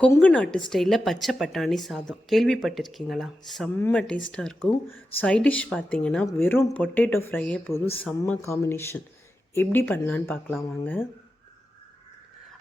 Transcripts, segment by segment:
கொங்கு நாட்டு ஸ்டைலில் பச்சை பட்டாணி சாதம். கேள்விப்பட்டிருக்கீங்களா? செம்ம டேஸ்ட்டாக இருக்கும். சைட் டிஷ் பார்த்தீங்கன்னா வெறும் பொட்டேட்டோ ஃப்ரையே போதும். செம்ம காம்பினேஷன் எப்படி பண்ணலான்னு பார்க்கலாம் வாங்க.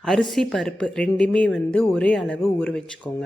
அரிசி பருப்பு ரெண்டுமே வந்து ஒரே அளவு ஊற வச்சுக்கோங்க.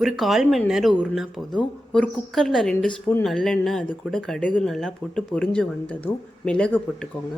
ஒரு கால் மணி நேரம் ஊறினா போதும். ஒரு குக்கரில் ரெண்டு ஸ்பூன் நல்லெண்ணெய் அது கூட கடுகு நல்லா போட்டு பொரிஞ்சு வந்ததும் மிளகு போட்டுக்கோங்க.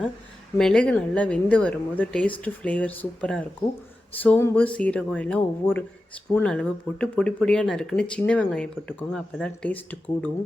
மிளகு நல்லா வெந்து வரும்போது டேஸ்ட்டு ஃப்ளேவர் சூப்பராக இருக்கும். சோம்பு சீரகம் எல்லாம் ஒவ்வொரு ஸ்பூன் அளவு போட்டு பொடி பொடியாக நறுக்குன்னு சின்ன வெங்காயம் போட்டுக்கோங்க. அப்போ தான் டேஸ்ட்டு கூடும்.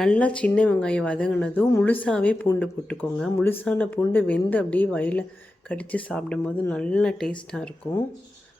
நல்லா சின்ன வெங்காயம் வதங்கினதும் முழுசாகவே பூண்டு போட்டுக்கோங்க. முழுசான பூண்டு வெந்து அப்படியே வயலில் கடித்து சாப்பிடும்போது நல்ல டேஸ்ட்டாக இருக்கும்.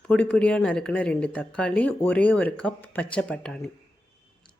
பொடி பொடியாக நறுக்கின ரெண்டு தக்காளி ஒரே ஒரு கப் பச்சை பட்டாணி.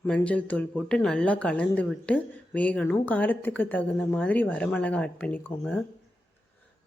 மஞ்சள் தூள் போட்டு நல்லா கலந்து விட்டு வேகணும். காரத்துக்கு தகுந்த மாதிரி வரமிளகா ஆட் பண்ணிக்கோங்க.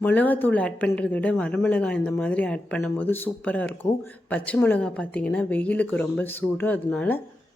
மிளகாத்தூள் ஆட் பண்ணுறத விட வரமிளகாய் இந்த மாதிரி ஆட் பண்ணும்போது சூப்பராக இருக்கும். பச்சை மிளகா பார்த்திங்கன்னா வெயிலுக்கு ரொம்ப சூடு அதனால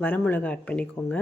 வரமிளகா ஆட் பண்ணிக்கோங்க.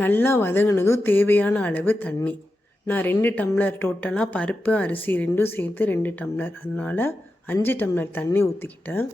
நல்லா வதங்கினதும் தேவையான அளவு தண்ணி. நான் ரெண்டு டம்ளர் டோட்டலாக பருப்பு அரிசி ரெண்டும் சேர்த்து ரெண்டு டம்ளர். அதனால் அஞ்சு டம்ளர் தண்ணி ஊற்றிக்கிட்டேன்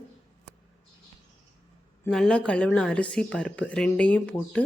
நல்லா கழுவின அரிசி பருப்பு ரெண்டையும் போட்டு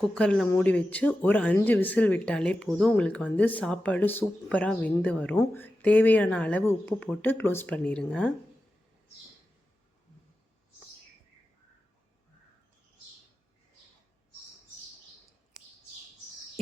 குக்கரில் மூடி வச்சு ஒரு அஞ்சு விசில் விட்டாலே போதும். உங்களுக்கு வந்து சாப்பாடு சூப்பராக வெந்து வரும். தேவையான அளவு உப்பு போட்டு க்ளோஸ் பண்ணிடுங்க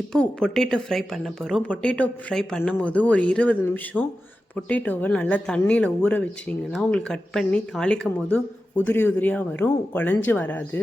இப்போது பொட்டேட்டோ ஃப்ரை பண்ண போகிறோம் பொட்டேட்டோ ஃப்ரை பண்ணும்போது ஒரு இருபது நிமிஷம் பொட்டேட்டோவை நல்லா தண்ணியில் ஊற வச்சிங்கன்னா உங்களுக்கு கட் பண்ணி தாளிக்கும் போது உதிரி உதிரியாக வரும். குழஞ்சி வராது.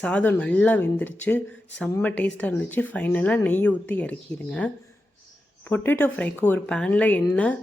சாதம் நல்லா வெந்துருச்சு. செம்ம டேஸ்ட்டாக இருந்துச்சு. ஃபைனலாக நெய் ஊற்றி இறக்கிடுங்க. பொட்டேட்டோ ஃப்ரைக்கு ஒரு பேனில் எண்ணெய்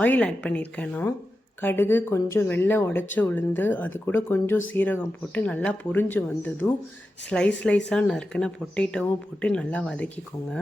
ஆயில் ஆட் பண்ணியிருக்கேன் நான். கடுகு கொஞ்சம் வெள்ளை உடச்சி உளுந்து அது கூட கொஞ்சம் சீரகம் போட்டு நல்லா பொரிஞ்சு வந்ததும் ஸ்லைஸ் ஸ்லைஸாக நறுக்கின பொட்டேட்டோவும் போட்டு நல்லா வதக்கிக்கோங்க.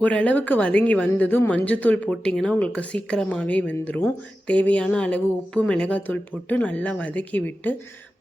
ஓரளவுக்கு வதங்கி வந்ததும் மஞ்சத்தூள் போட்டிங்கன்னா உங்களுக்கு சீக்கிரமாகவே வெந்துடும் தேவையான அளவு உப்பு மிளகாத்தூள் போட்டு நல்லா வதக்கி விட்டு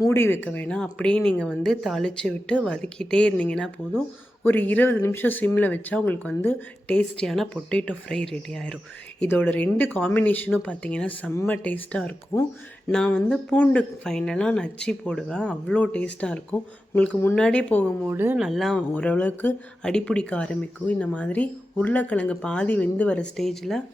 மூடி வைக்க வேணாம். அப்படியே நீங்கள் வந்து தாளித்து விட்டு வதக்கிட்டே இருந்தீங்கன்னா போதும். ஒரு இருபது நிமிஷம் சிம்மில் வச்சா உங்களுக்கு வந்து டேஸ்டியான பொட்டேட்டோ ஃப்ரை ரெடி ஆயிரும். இதோட ரெண்டு காம்பினேஷனும் பார்த்தீங்கன்னா செம்ம டேஸ்ட்டாக இருக்கும். நான் வந்து பூண்டு ஃபைனலாக நச்சு போடுவேன். அவ்வளோ டேஸ்ட்டாக இருக்கும். உங்களுக்கு முன்னாடியே போகும்போது நல்லா ஓரளவுக்கு அடிப்பிடிக்க ஆரம்பிக்கும். இந்த மாதிரி உருளைக்கிழங்கு பாதி வெந்து வர ஸ்டேஜில்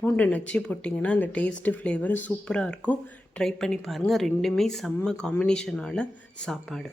பூண்டை நச்சு போட்டிங்கன்னா அந்த டேஸ்ட்டு ஃப்ளேவர் சூப்பராக இருக்கும். ட்ரை பண்ணி பாருங்கள் ரெண்டுமே செம்ம காம்பினேஷனால் சாப்பாடு.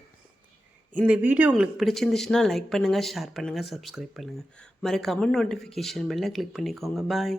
இந்த வீடியோ உங்களுக்கு பிடிச்சிருந்துச்சுன்னா லைக் பண்ணுங்கள் ஷேர் பண்ணுங்கள் சப்ஸ்கிரைப் பண்ணுங்கள் மறக்காமல் நோட்டிஃபிகேஷன் பெல்லை கிளிக் பண்ணிக்கோங்க. பாய்